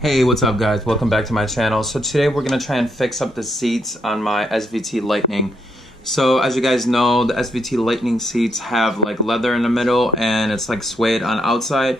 Hey, what's up guys? Welcome back to my channel. So today we're gonna try and fix up the seats on my SVT Lightning. So as you guys know, the SVT Lightning seats have like leather in the middle and it's like suede on outside.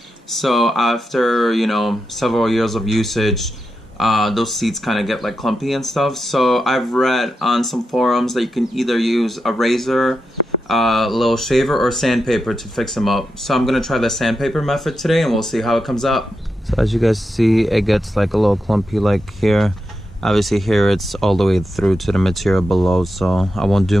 So after, you know, several years of usage, uh, those seats kind of get like clumpy and stuff. So I've read on some forums that you can either use a razor, a uh, little shaver, or sandpaper to fix them up. So I'm gonna try the sandpaper method today and we'll see how it comes out. So as you guys see, it gets like a little clumpy like here. Obviously here it's all the way through to the material below, so I won't do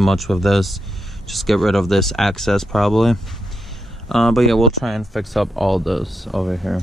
much with this. Just get rid of this access probably. Uh, but yeah, we'll try and fix up all this over here.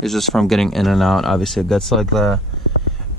It's just from getting in and out. Obviously, it gets like that.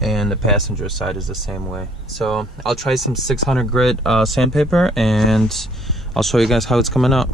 And the passenger side is the same way. So I'll try some 600 grit uh, sandpaper and I'll show you guys how it's coming out.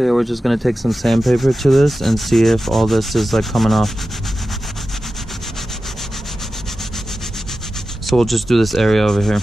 So yeah, we're just gonna take some sandpaper to this and see if all this is like coming off. So we'll just do this area over here.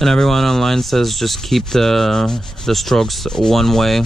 And everyone online says just keep the the strokes one way.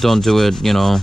Don't do it, you know,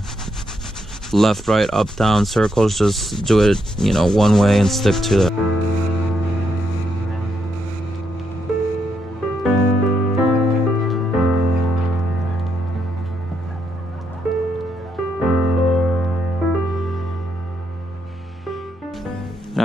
left, right, up, down, circles. Just do it, you know, one way and stick to it.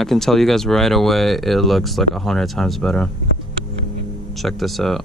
Can tell you guys right away, it looks like a hundred times better. Check this out.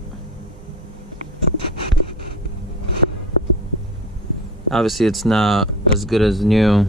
Obviously it's not as good as new,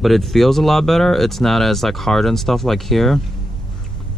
but it feels a lot better. It's not as like hard and stuff like here.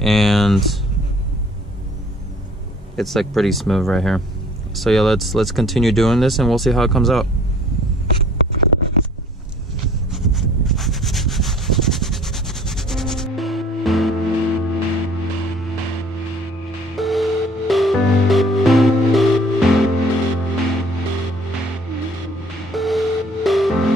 And it's like pretty smooth right here. So yeah, let's let's continue doing this and we'll see how it comes out.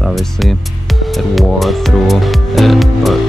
Obviously it wore through it but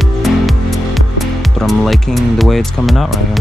but I'm liking the way it's coming out right here.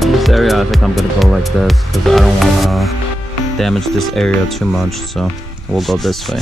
This area I think I'm gonna go like this because I don't want to damage this area too much so we'll go this way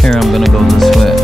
Here I'm gonna go this way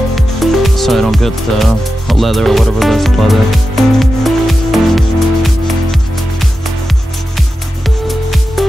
so I don't get the leather or whatever this leather.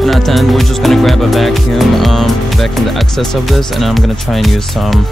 And at the end we're just gonna grab a vacuum, um, vacuum the excess of this and I'm gonna try and use some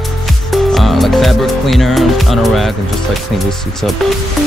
uh, like fabric cleaner on a rag and just like clean these seats up.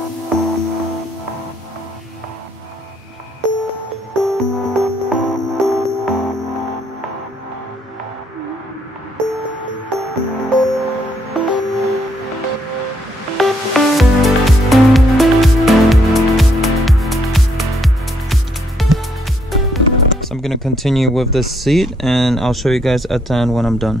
I'm gonna continue with this seat and I'll show you guys at the end when I'm done.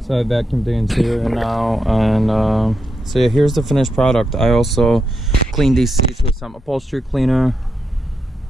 So I vacuumed the interior now and uh, so yeah, here's the finished product. I also cleaned these seats with some upholstery cleaner.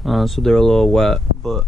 Uh, so they're a little wet, but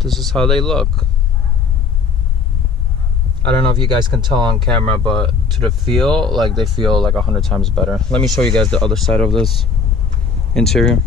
this is how they look. I don't know if you guys can tell on camera, but to the feel, like they feel like a hundred times better. Let me show you guys the other side of this interior.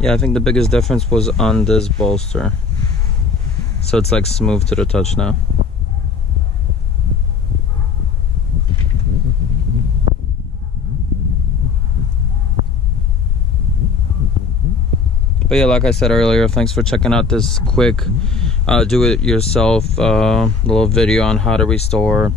Yeah, I think the biggest difference was on this bolster. So it's like smooth to the touch now. but yeah like i said earlier thanks for checking out this quick uh, do it yourself uh, little video on how to restore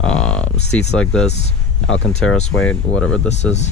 uh, seats like this alcantara suede whatever this is.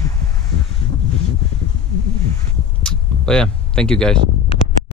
But yeah thank you guys